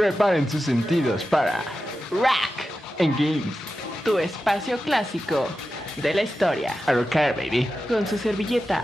Preparen sus sentidos para Rack en Games. Tu espacio clásico de la historia. A rocar, baby. Con su servilleta,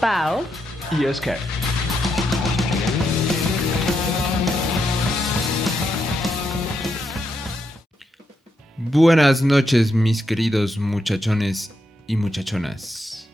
Pau Y Oscar. Buenas noches, mis queridos muchachones y muchachonas.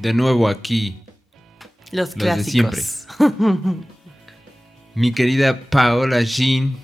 De nuevo aquí, Los Los de clásicos. mi querida Paola Jean.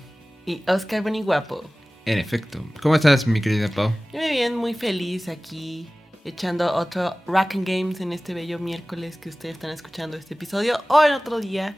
y Oscar Boniguapo. En efecto, ¿cómo estás, mi querida? Yo me bien muy feliz aquí echando otro Rack and Games en este bello miércoles que ustedes están escuchando este episodio o en otro día.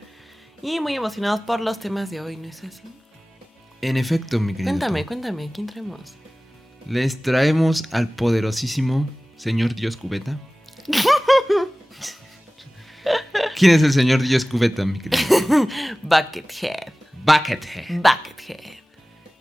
Y muy emocionados por los temas de hoy, ¿no es así? En efecto, mi querida Cuéntame, cuéntame, ¿quién traemos? Les traemos al poderosísimo señor Dios Cubeta. ¿Quién es el señor Dios Cubeta, mi querida? Buckethead. Buckethead. Buckethead.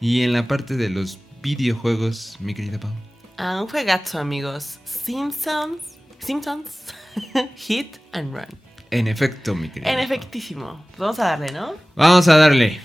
Y en la parte de los videojuegos, mi querida Pau. Ah, un juegazo, amigos. Simpsons. Simpsons. Hit and Run. En efecto, mi querida En Pau. efectísimo. Vamos a darle, ¿no? Vamos a darle.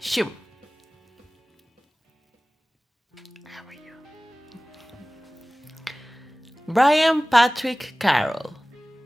Shum. Brian Patrick Carroll.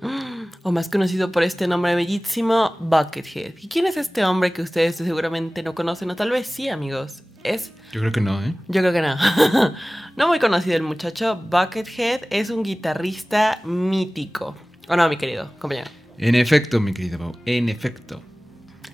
O más conocido por este nombre bellísimo, Buckethead. ¿Y quién es este hombre que ustedes seguramente no conocen? O tal vez sí, amigos. Es Yo creo que no, ¿eh? yo creo que no. no muy conocido el muchacho. Buckethead es un guitarrista mítico. ¿O no, mi querido compañero? En efecto, mi querida Pau. En efecto.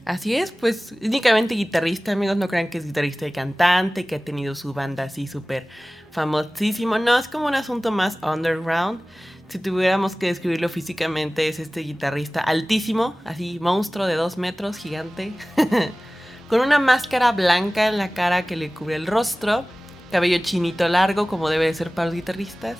Así es, pues únicamente guitarrista, amigos, no crean que es guitarrista y cantante, que ha tenido su banda así súper famosísimo. No, es como un asunto más underground. Si tuviéramos que describirlo físicamente, es este guitarrista altísimo, así monstruo de dos metros, gigante, con una máscara blanca en la cara que le cubre el rostro, cabello chinito largo, como debe de ser para los guitarristas,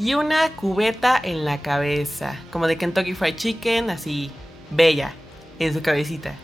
y una cubeta en la cabeza, como de Kentucky Fried Chicken, así bella, en su cabecita.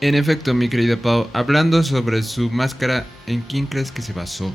En efecto, mi querida Pau. Hablando sobre su máscara, ¿en quién crees que se basó?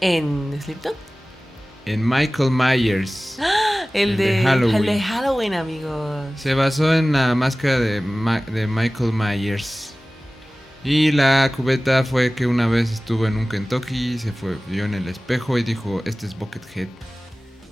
En Slipknot. En Michael Myers. El, El de, de Halloween. El de Halloween, amigos. Se basó en la máscara de, Ma- de Michael Myers. Y la cubeta fue que una vez estuvo en un Kentucky, se fue, vio en el espejo y dijo, este es Buckethead.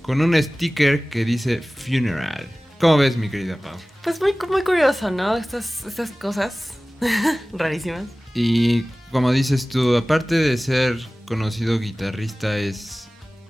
Con un sticker que dice Funeral. ¿Cómo ves, mi querida Pau? Pues muy, muy curioso, ¿no? Estas, estas cosas rarísimas. Y como dices tú, aparte de ser conocido guitarrista, es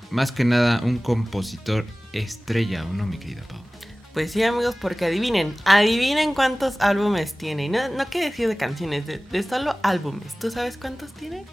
más que nada un compositor estrella, ¿o no, mi querida Pau? Pues sí, amigos, porque adivinen, adivinen cuántos álbumes tiene. No, no decir de canciones, de, de solo álbumes. ¿Tú sabes cuántos tiene?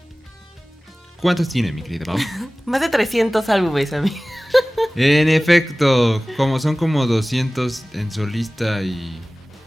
¿Cuántos tiene, mi querida Pau? Más de 300 álbumes, amigos. en efecto, como son como 200 en solista y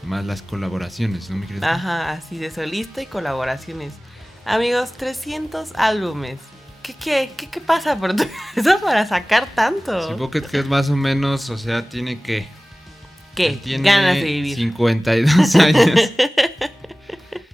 más las colaboraciones, ¿no, mi querida Pau? Ajá, así de solista y colaboraciones. Amigos, 300 álbumes. ¿Qué, qué, qué, qué pasa por tu eso para sacar tanto? Si Buckethead más o menos, o sea, tiene que... ¿Qué? tiene Ganas de vivir. 52 años.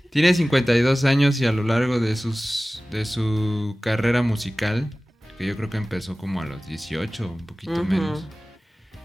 tiene 52 años y a lo largo de sus de su carrera musical, que yo creo que empezó como a los 18, un poquito menos.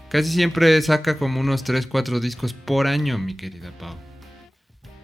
Casi siempre saca como unos 3, 4 discos por año, mi querida Pau.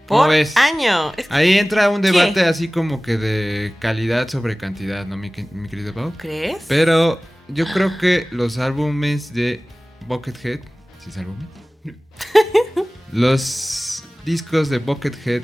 ¿Cómo Por ves? año. Es que- Ahí entra un ¿Qué? debate así como que de calidad sobre cantidad, ¿no, mi, mi querido Pau? ¿Crees? Pero yo creo que los álbumes de Buckethead, ¿sí es álbumes? los discos de Buckethead,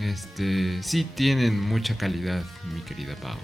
este, sí tienen mucha calidad, mi querida Pau.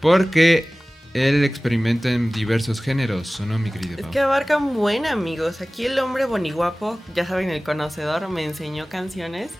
Porque él experimenta en diversos géneros, ¿o no, mi querida Es que abarcan buen amigos. Aquí el hombre boniguapo, ya saben, el conocedor, me enseñó canciones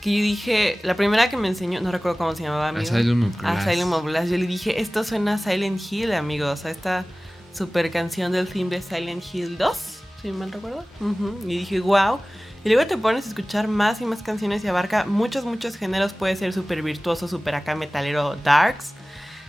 que yo dije, la primera que me enseñó, no recuerdo cómo se llamaba, amigo. Asylum of Glass. Asylum of Glass. Yo le dije, esto suena a Silent Hill, amigos, a esta super canción del theme de Silent Hill 2, si mal recuerdo. Ujú. Y dije, wow. Y luego te pones a escuchar más y más canciones y abarca muchos, muchos géneros. Puede ser súper virtuoso, súper acá metalero darks.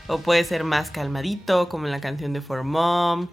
O puede ser más calmadito, como en la canción de For Mom.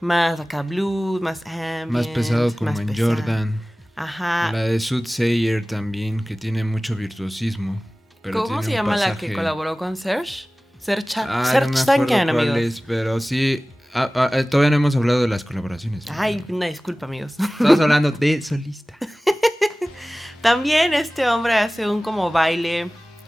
Más acá blues, más ambient, Más pesado como más en pesado. Jordan. Ajá. La de Soothsayer también, que tiene mucho virtuosismo. pero ¿Cómo se llama la que colaboró con Serge? Serge, Ah, Serge no amigos. es, pero sí. ah, ah, eh, todavía no hemos hablado de las colaboraciones. Ay, una disculpa, amigos. Estamos hablando de solista. También este hombre hace un como baile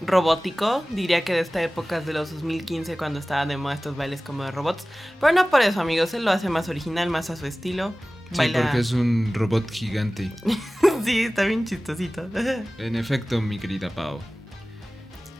robótico. Diría que de esta época es de los 2015 cuando estaban de moda estos bailes como de robots. Pero no por eso, amigos. Él lo hace más original, más a su estilo. Sí, porque es un robot gigante. sí, está bien chistosito. En efecto, mi querida Pau.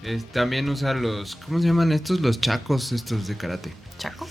Es- también usa los. ¿Cómo se llaman estos? Los chacos estos de karate. ¿Chacos?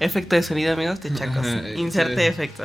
Efecto de sonido, amigos, de chacos. Ajá, eh, Inserte efecto.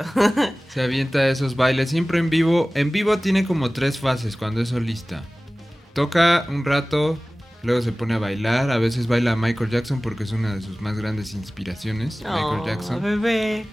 Se avienta esos bailes siempre en vivo. En vivo tiene como tres fases cuando es solista. Toca un rato, luego se pone a bailar. A veces baila Michael Jackson porque es una de sus más grandes inspiraciones. Oh, Michael Jackson. bebé.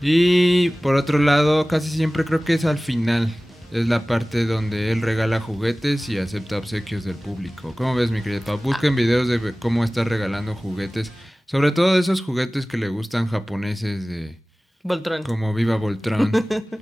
Y por otro lado, casi siempre creo que es al final. Es la parte donde él regala juguetes y acepta obsequios del público. ¿Cómo ves, mi querida Pau? Busquen videos de cómo está regalando juguetes. Sobre todo de esos juguetes que le gustan japoneses de Voltron. como Viva Voltron.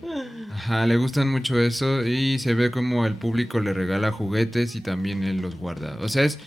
Ajá, le gustan mucho eso y se ve como el público le regala juguetes y también él los guarda. O sea, es,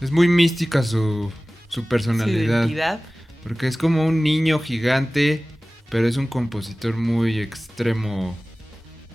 es muy mística su, su Su personalidad. identidad. Porque es como un niño gigante, pero es un compositor muy extremo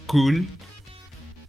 cool.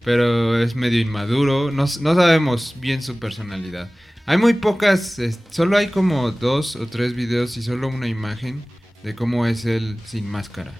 Pero es medio inmaduro. No, no sabemos bien su personalidad. Hay muy pocas, es- solo hay como dos o tres videos y solo una imagen de cómo es él sin máscara.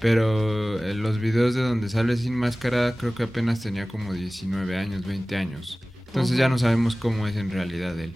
Pero en los videos de donde sale sin máscara creo que apenas tenía como 19 años, 20 años. Entonces ya no sabemos cómo es en realidad él.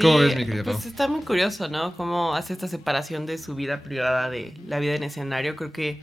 ¿Cómo ves, mi querida Pues Pau? está muy curioso, ¿no? Cómo hace esta separación de su vida privada de la vida en escenario. Creo que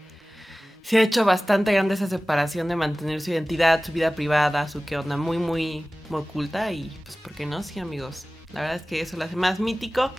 se ha hecho bastante grande esa separación de mantener su identidad, su vida privada, su que onda muy, muy, muy oculta. Y pues, ¿por qué no? Sí, amigos. La verdad es que eso lo hace más mítico.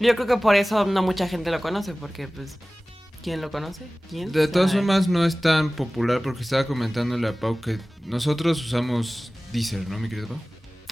Yo creo que por eso no mucha gente lo conoce, porque pues, ¿quién lo conoce? ¿Quién? De todas formas no es tan popular porque estaba comentándole a Pau que nosotros usamos Deezer, ¿no, mi querido Pau?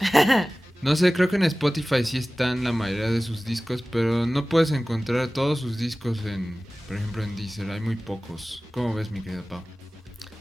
No sé, creo que en Spotify sí están la mayoría de sus discos, pero no puedes encontrar todos sus discos en, por ejemplo, en Deezer, hay muy pocos. ¿Cómo ves, mi querido Pau?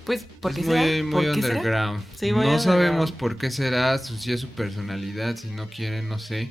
Pues, ¿por qué es será? muy, muy ¿Por qué será? underground. Sí, no underground. sabemos por qué será, si es su personalidad, si no quieren, no sé.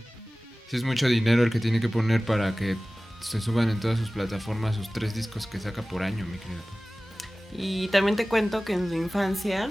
Si es mucho dinero el que tiene que poner para que se suban en todas sus plataformas sus tres discos que saca por año, mi querido Pau. Y también te cuento que en su infancia,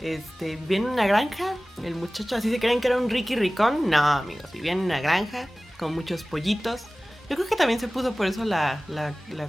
este, vivía en una granja. El muchacho, así se creen que era un Ricky Ricón. No, amigos, vivía en una granja con muchos pollitos. Yo creo que también se puso por eso la, la, la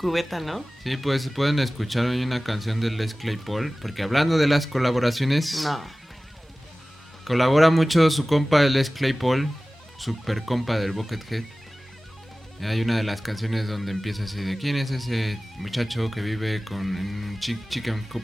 cubeta, ¿no? Sí, pues pueden escuchar hoy una canción de Les Claypool, porque hablando de las colaboraciones, No. colabora mucho su compa Les Claypool, super compa del Buckethead. Hay una de las canciones donde empieza así de ¿Quién es ese muchacho que vive con un chi- chicken coop?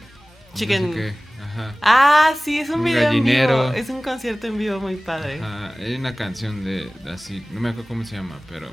No sé Chicken- Ajá. Ah, sí, es un, Un video gallinero. en vivo. Es un concierto en vivo muy padre. Ajá, Hay una canción de así, no me acuerdo cómo se llama, pero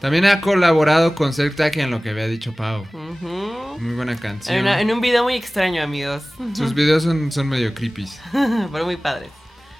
también ha colaborado con Sertac en lo que había dicho Pau. Ujú. Muy buena canción. en, una- en un video muy extraño, amigos. Sus videos son, son medio creepy. Pero muy padres.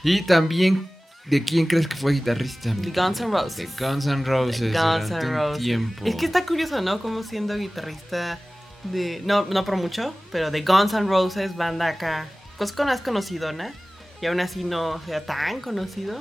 Y también, ¿de quién crees que fue guitarrista? The Guns? N' Roses. De Guns N' Roses. The Guns N' un Roses. tiempo. Es que está curioso, ¿no? Como siendo guitarrista de. No, no por mucho, pero de Guns N' Roses, banda acá. Pues con has conocido, ¿no? Y aún así no sea tan conocido.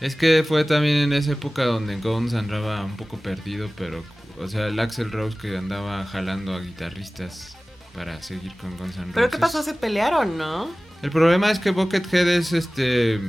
Es que fue también en esa época donde Guns andaba un poco perdido, pero, o sea, el Axel Rose que andaba jalando a guitarristas para seguir con Guns N' Roses. Pero ¿qué pasó? Se pelearon, ¿no? El problema es que Buckethead es este.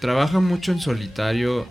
Trabaja mucho en solitario.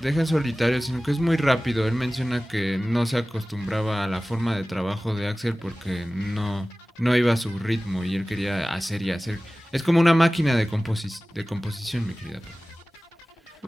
Deja en solitario, sino que es muy rápido. Él menciona que no se acostumbraba a la forma de trabajo de Axel porque no, no iba a su ritmo y él quería hacer y hacer. Es como una máquina de, composi- de composición, mi querida.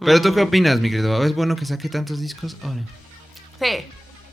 Pero tú qué Mm, opinas, mi querido? ¿Es bueno que saque tantos discos? ¿O no? Sí,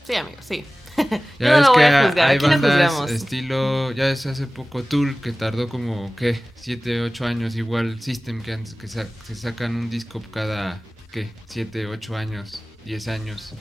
sí, amigo, sí. Ya Yo no ves lo voy que a ha- juzgar. hay Aquí no bandas juzgamos. estilo, ya es hace poco Tool que tardó como, ¿qué? 7, 8 años, igual System que, antes, que sa- sacan un disco cada, ¿qué? 7, 8 años, 10 años.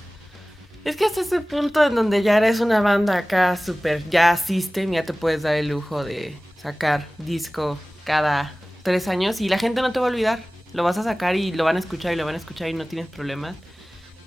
Es que hasta ese punto en donde ya eres una banda acá súper, ya system, ya te puedes dar el lujo de sacar disco cada tres años y la gente no te va a olvidar. Lo vas a sacar y lo van a escuchar y lo van a escuchar y no tienes problemas.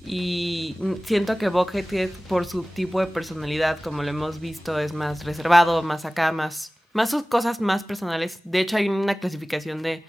Y siento que Buckethead, por su tipo de personalidad, como lo hemos visto, es más reservado, más acá, más, más sus cosas más personales. De hecho, hay una clasificación de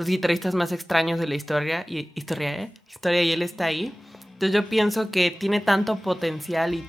los guitarristas más extraños de la historia. Y, historia, ¿eh? Historia, y él está ahí. Entonces yo pienso que tiene tanto potencial y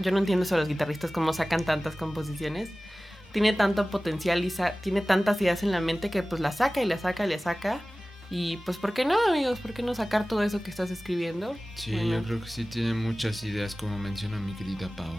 yo no entiendo eso de los guitarristas, cómo sacan tantas composiciones. Tiene tanto potencial y tiene tantas ideas en la mente que pues la saca y la saca y la saca. Y pues, ¿por qué no, amigos? ¿Por qué no sacar todo eso que estás escribiendo? Sí, Bueno. yo creo que sí tiene muchas ideas, como menciona mi querida Pau.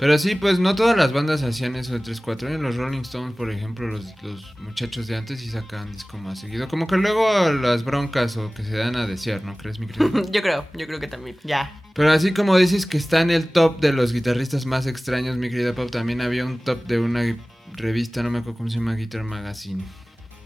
Pero sí, pues no todas las bandas hacían eso de 3-4 años. Los Rolling Stones, por ejemplo, los, los muchachos de antes sí sacaban disco más seguido. Como que luego las broncas o que se dan a desear, ¿no crees, mi querida? Yo creo, yo creo que también. Ya. Pero así como dices que está en el top de los guitarristas más extraños, mi querida Pau, también había un top de una revista, no me acuerdo cómo se llama, Guitar Magazine.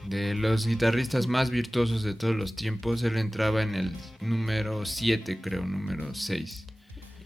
De los guitarristas más virtuosos de todos los tiempos, él entraba en el número 7, creo, número 6.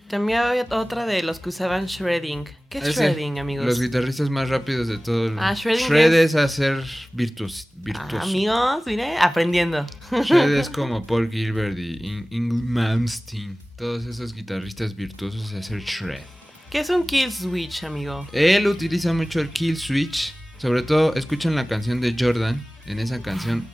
También había otra de los que usaban shredding. ¿Qué es Ese, shredding, amigos? Los guitarristas más rápidos de todo el Ah, shredding Shred es- es hacer virtuos, Ah, virtuoso. amigos, mire, aprendiendo. Shred es como Paul Gilbert y In- Ingrid Malmsteen. Todos esos guitarristas virtuosos hacer shred. ¿Qué es un kill switch, amigo? Él utiliza mucho el kill switch. Sobre todo, escuchan la canción de Jordan. En esa canción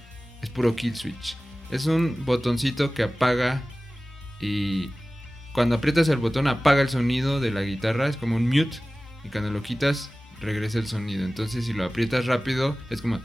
es puro kill switch. Es un botoncito que apaga y cuando aprietas el botón apaga el sonido de la guitarra. Es como un mute. Y cuando lo quitas regresa el sonido. Entonces si lo aprietas rápido es como... Ah,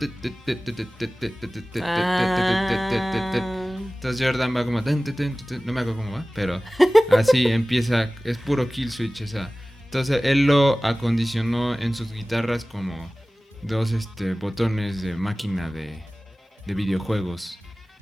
Entonces Jordan va como... No me acuerdo cómo va, pero así empieza. Es puro kill switch esa. Entonces él lo acondicionó en sus guitarras como dos este, botones de máquina de, de videojuegos.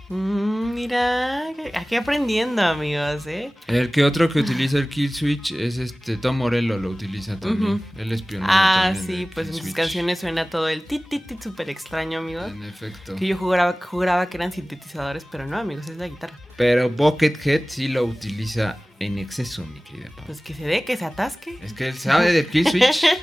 Mm, mira, aquí aprendiendo, amigos, ¿eh? El que otro que utiliza el kill switch es este Tom Morello lo utiliza también. Él es pionero Ah, también sí, pues en sus canciones suena todo el tit tit tit súper extraño, amigos. En efecto. Que yo juraba, juraba que eran sintetizadores, pero no, amigos, es la guitarra. Pero Buckethead sí lo utiliza en exceso, mi querida Pau. Pues que se dé, que se atasque. Es que él sabe del kill switch.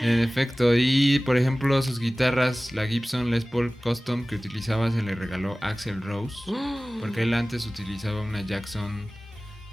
En efecto, y por ejemplo sus guitarras, la Gibson Les Paul Custom que utilizaba se le regaló Axel Rose, porque él antes utilizaba una Jackson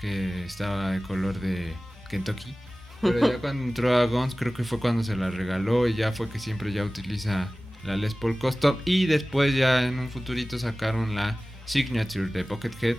que estaba de color de Kentucky. Pero ya cuando entró a Guns creo que fue cuando se la regaló y ya fue que siempre ya utiliza la Les Paul Custom y después ya en un futurito sacaron la Signature de Buckethead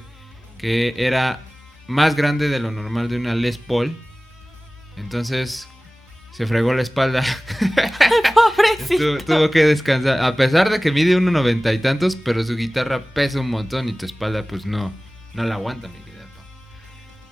que era más grande de lo normal de una Les Paul. Entonces se fregó la espalda. Pobrecito. Tu- tuvo que descansar. A pesar de que mide 1,90 y tantos, pero su guitarra pesa un montón y tu espalda pues no, no la aguanta, mi querida.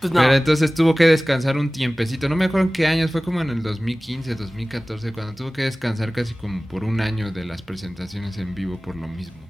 Pues no. Pero entonces tuvo que descansar un tiempecito. No me acuerdo en qué años, fue como en el 2015, 2014, cuando tuvo que descansar casi como por un año de las presentaciones en vivo por lo mismo.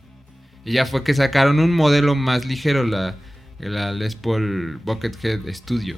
Y ya fue que sacaron un modelo más ligero, la, la Les Paul Buckethead Studio.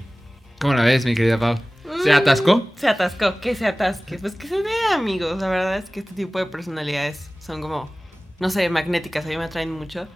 ¿Cómo la ves, mi querida Pau? ¿Se Mm, atascó? Se atascó, que se atasque. Pues que se dé, amigos. La verdad es que este tipo de personalidades son como, no sé, magnéticas. A mí me atraen mucho.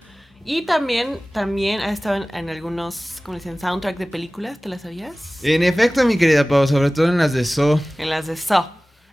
Y también, también ha estado en, en algunos, como dicen, soundtrack de películas. ¿Te las sabías? En efecto, mi querida Pau, sobre todo en las de So. En las de Saw.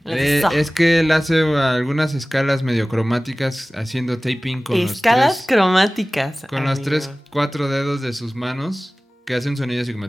Es que él hace algunas escalas medio cromáticas haciendo taping con escalas los tres, cromáticas. Con los tres, cuatro dedos de sus manos que hacen sonido así como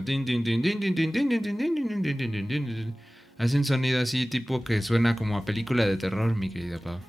hacen sonido así tipo que suena como a película de terror, mi querida Pau.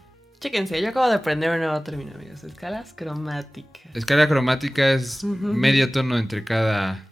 Chéquense, yo acabo de aprender un nuevo término, amigos. Escalas cromáticas. Escala cromática es medio tono entre cada.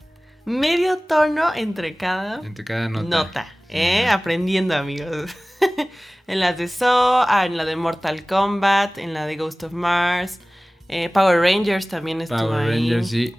Medio tono entre cada. Entre cada nota. Nota, ¿eh? Aprendiendo, amigos. en las de Saw, ah, en la de Mortal Kombat, en la de Ghost of Mars. eh, Power Rangers también estuvo Power ahí. Rangers, sí.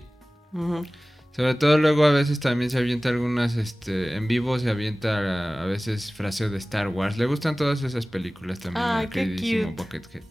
Sobre todo luego a veces también se avienta algunas, este, en vivo se avienta a, a veces fraseo de Star Wars. Le gustan todas esas películas también. Ay, qué queridísimo cute. Buckethead.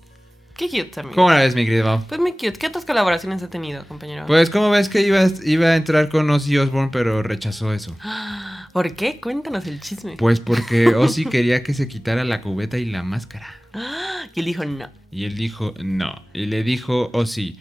Qué cute, amigo. ¿Cómo la ves, mi querido Mau? Pues muy cute. ¿Qué otras colaboraciones ha tenido, compañero? Pues, ¿cómo ves que iba, a- iba a entrar con Ozzy Osbourne, pero rechazó eso? ¿Por qué? Cuéntanos el chisme. Pues porque Ozzy quería que se quitara la cubeta y la máscara. Y él dijo no. Y él dijo, no. Y le dijo Ozzy,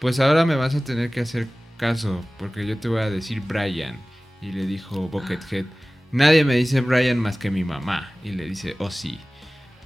pues ahora me vas a tener que hacer caso, porque yo te voy a decir Brian. Y le dijo Buckethead, nadie me dice Brian más que mi mamá. Y le dice Ozzy,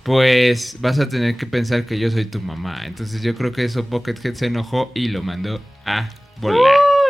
pues vas a tener que pensar que yo soy tu mamá. Entonces yo creo que eso Buckethead se enojó y lo mandó a volar.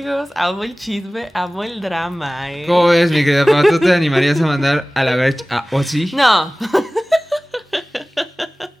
Amigos, amo el chisme, amo el drama, ¿eh? ¿Cómo ves, mi querida Pau? ¿Tú te animarías a mandar a la verge a Ozzy? No.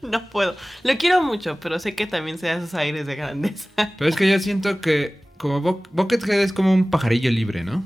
no puedo. Lo quiero mucho, pero sé que también se da sus aires de grandeza. Pero es que yo siento que como Buck- Buckethead es como un pajarillo libre, ¿no?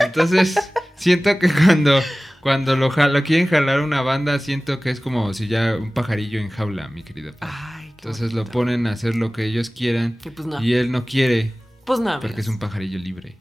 Entonces, siento que cuando, cuando lo, lo quieren jalar una banda, siento que es como si ya un pajarillo en jaula, mi querida. Ay, qué Entonces lo ponen a hacer lo que ellos quieran Y pues no. y él no quiere Pues no, porque es un pajarillo libre.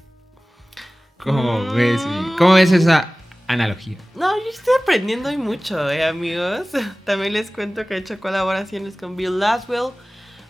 ¿Cómo Mm. ves? ¿Cómo ves esa analogía? No, yo estoy aprendiendo hoy mucho, eh, amigos. También les cuento que he hecho colaboraciones con Bill Laswell,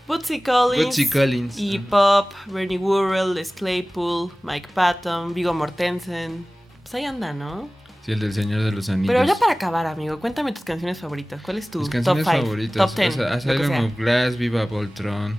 Bootsy Collins, Bootsy Collins. y Pop, Bernie Worrell, Les Claypool, Mike Patton, Vigo Mortensen. Pues ahí anda, ¿no? Sí, el del Señor de los Anillos. Pero ya para acabar, amigo, cuéntame tus canciones favoritas. ¿Cuál es tu Mis top canciones 5? favoritas. Top 10. o sea, Glass, Viva Voltron,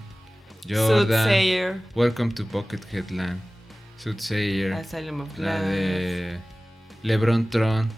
Jordan, Soothsayer, Welcome to Pocket Headland, Soothsayer, Asylum of la de LeBron Tron,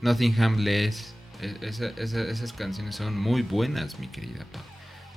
Nottingham Less. E- esa- esa- esas canciones son muy buenas, mi querida Pau.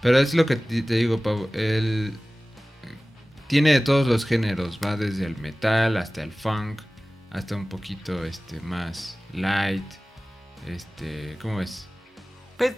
Pero es lo que te digo, Pau. Él tiene de todos los géneros. Va desde el metal hasta el funk. Hasta un poquito este, más light. Este, ¿cómo ves? Pues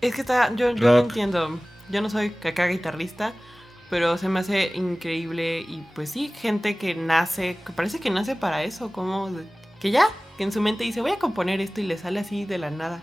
es que está, yo, yo no entiendo. Yo no soy acá guitarrista, pero se me hace increíble y pues sí, gente que nace, que parece que nace para eso, como que ya, que en su mente dice voy a componer esto y le sale así de la nada.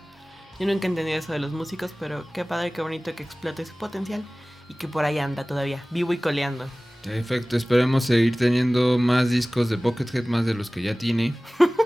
Yo nunca he entendido eso de los músicos, pero qué padre, qué bonito que explote su potencial y que por ahí anda todavía, vivo y coleando. Perfecto, esperemos seguir teniendo más discos de Buckethead, más de los que ya tiene.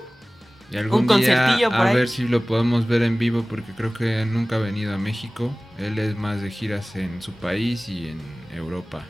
Y algún Un día concertillo por a ahí. ver si lo podemos ver en vivo porque creo que nunca ha venido a México. Él es más de giras en su país y en Europa.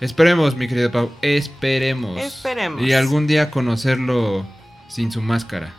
Esperemos, mi querida Pau, esperemos. Esperemos. Y algún día conocerlo sin su máscara.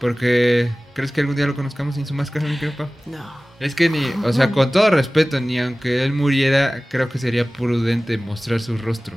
Porque, ¿crees que algún día lo conozcamos sin su máscara, mi querida Pau? No. Es que ni, o sea, con todo respeto, ni aunque él muriera, creo que sería prudente mostrar su rostro.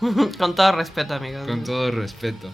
Con todo respeto, amigos. Con todo respeto.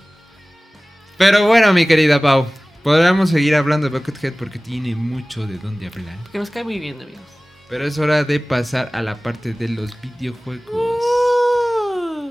Pero bueno, mi querida Pau, podríamos seguir hablando de Buckethead porque tiene mucho de dónde hablar. Que nos cae muy bien, amigos. Pero es hora de pasar a la parte de los videojuegos. Uh.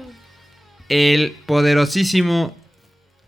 El poderosísimo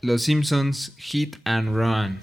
Los Simpsons Hit and Run.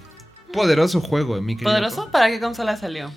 Poderoso juego, mi querida ¿Poderoso? Pau. ¿Para qué consola salió?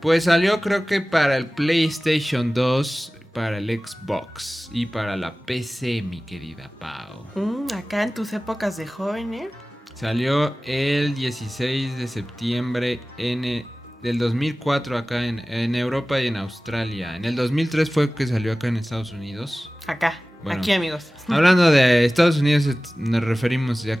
Pues salió creo que para el PlayStation 2, para el Xbox y para la PC, mi querida Pau. Mm, acá en tus épocas de joven, ¿eh? Salió el 16 de septiembre en, eh, del 2004 acá en, en Europa y en Australia. En el 2003 fue que salió acá en Estados Unidos. Acá, Bueno. aquí, amigos. Hablando de Estados Unidos, nos referimos ya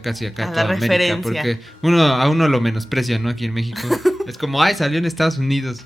casi acá a, A la toda América. referencia. Porque uno, a uno lo menosprecia, ¿no? Aquí en México. es como, ay, salió en Estados Unidos.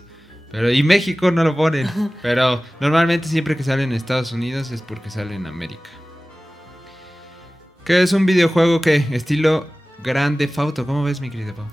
Pero, y México no lo ponen. Pero normalmente siempre que sale en Estados Unidos es porque sale en América. Que es un videojuego que, estilo Grande Fauto. ¿Cómo ves, mi querida Pau?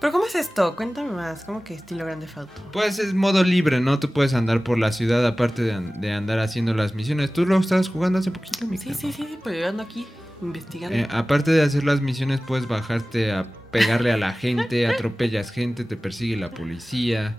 Pero ¿cómo es esto? Cuéntame más. ¿Cómo que estilo grande Fauto? Pues es modo libre, ¿no? Tú puedes andar por la ciudad aparte de, an- de andar haciendo las misiones. ¿Tú lo estabas jugando hace poquito, mi Sí, sí, sí, sí, pero yo ando aquí investigando. Eh, aparte de hacer las misiones, puedes bajarte a pegarle a la gente, atropellas gente, te persigue la policía,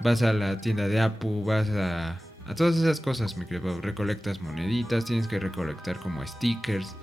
vas a la tienda de Apu, vas a, a todas esas cosas, mi querido Pau. Recolectas moneditas, tienes que recolectar como stickers,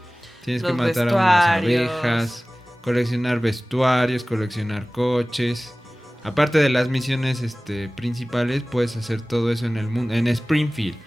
tienes que matar a unas abejas, coleccionar vestuarios, coleccionar coches. Aparte de las misiones este, principales, puedes hacer todo eso en el mundo, en Springfield.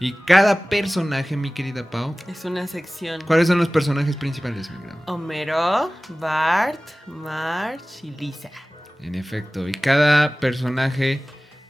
Y cada personaje, mi querida Pau, Es una sección. ¿Cuáles son los personajes principales, mi gran? Homero, Bart, Marge y Lisa. En efecto, y cada personaje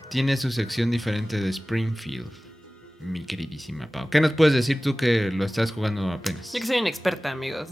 tiene su sección diferente de Springfield, mi queridísima Pau. ¿Qué nos puedes decir tú que lo estás jugando apenas? Yo que soy una experta, amigos.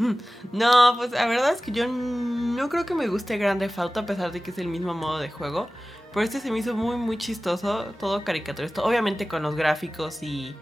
no, pues la verdad es que yo no creo que me guste Grande Fauto a pesar de que es el mismo modo de juego. Pero este se me hizo muy, muy chistoso, todo caricaturesco. Obviamente con los gráficos y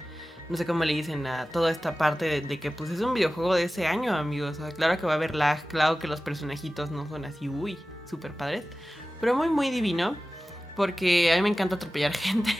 no sé cómo le dicen a toda esta parte de, de que pues es un videojuego de ese año, amigos. O sea, claro que va a haber lag, claro que los personajitos no son así, uy, súper padres. Pero muy, muy divino. Porque a mí me encanta atropellar gente.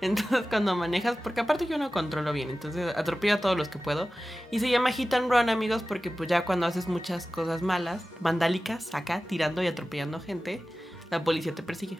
Entonces cuando manejas, porque aparte yo no controlo bien, entonces atropello a todos los que puedo. Y se llama Hit and Run, amigos, porque pues ya cuando haces muchas cosas malas, vandálicas, acá, tirando y atropellando gente, la policía te persigue.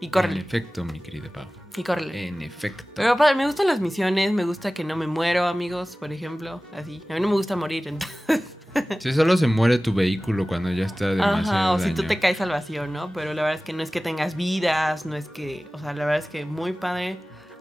Y En córrele, efecto, mi querida Pau. y córrele. En efecto. Pero padre, me gustan las misiones, me gusta que no me muero, amigos, por ejemplo, así. A mí no me gusta morir, entonces. Si solo se muere tu vehículo cuando ya está demasiado Ajá, o si tú te caes al vacío, ¿no? Pero la verdad es que no es que tengas vidas, no es que, o sea, la verdad es que muy padre.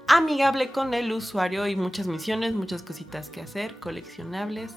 amigable con el usuario y muchas misiones, muchas cositas que hacer, coleccionables.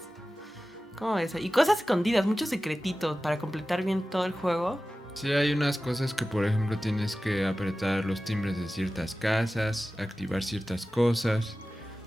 ¿Cómo ves? Y cosas escondidas, muchos secretitos para completar bien todo el juego. Sí, hay unas cosas que, por ejemplo, tienes que apretar los timbres de ciertas casas, activar ciertas cosas.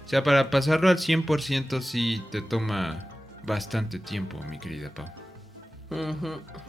O sea, para pasarlo al 100% sí te toma bastante tiempo, mi querida Pau.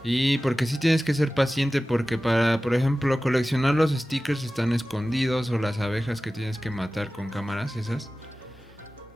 Y porque sí tienes que ser paciente porque para, por ejemplo, coleccionar los stickers están escondidos o las abejas que tienes que matar con cámaras esas.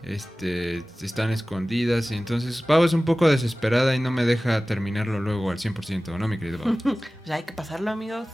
Este, están escondidas y entonces Pau es un poco desesperada y no me deja terminarlo luego al 100%, ¿no, mi querido Pau? Pues hay que pasarlo, amigos.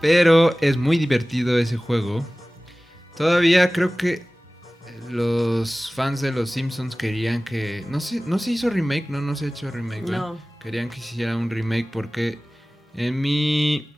Pero es muy divertido ese juego. Todavía creo que los fans de los Simpsons querían que... No se, no se hizo remake, no, no se ha hecho remake. No. Querían que se hiciera un remake porque en mi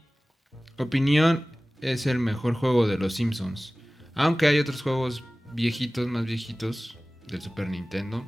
opinión es el mejor juego de los Simpsons. Aunque hay otros juegos viejitos, más viejitos, del Super Nintendo.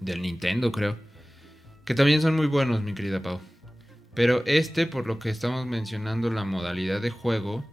Del Nintendo, creo. Que también son muy buenos, mi querida Pau. Pero este, por lo que estamos mencionando, la modalidad de juego,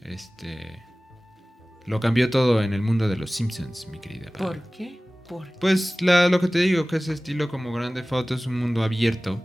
este... Lo cambió todo en el mundo de los Simpsons, mi querida. ¿Por qué? ¿Por qué? Pues la- lo que te digo, que ese estilo como grande foto es un mundo abierto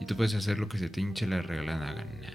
y tú puedes hacer lo que se te hinche la regalada gana.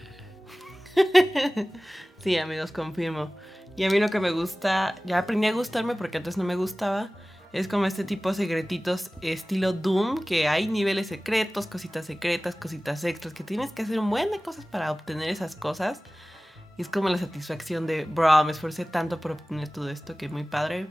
Sí, amigos, confirmo. Y a mí lo que me gusta, ya aprendí a gustarme porque antes no me gustaba, es como este tipo de secretitos estilo Doom, que hay niveles secretos, cositas secretas, cositas extras, que tienes que hacer un buen de cosas para obtener esas cosas. Y es como la satisfacción de, bro, me esforcé tanto por obtener todo esto, que muy padre.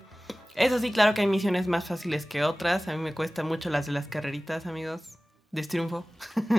Eso sí, claro que hay misiones más fáciles que otras. A mí me cuesta mucho las de las carreritas, amigos. De triunfo.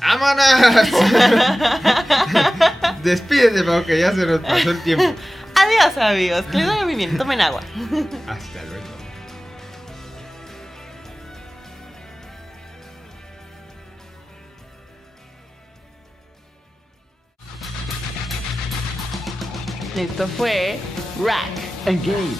¡Vámonos! Despídete, Pau, que ya se nos pasó el tiempo. Adiós, amigos. Que les vaya muy bien. Tomen agua. Hasta luego. Esto fue Rack. Engage.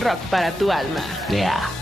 Rock para tu alma. Yeah.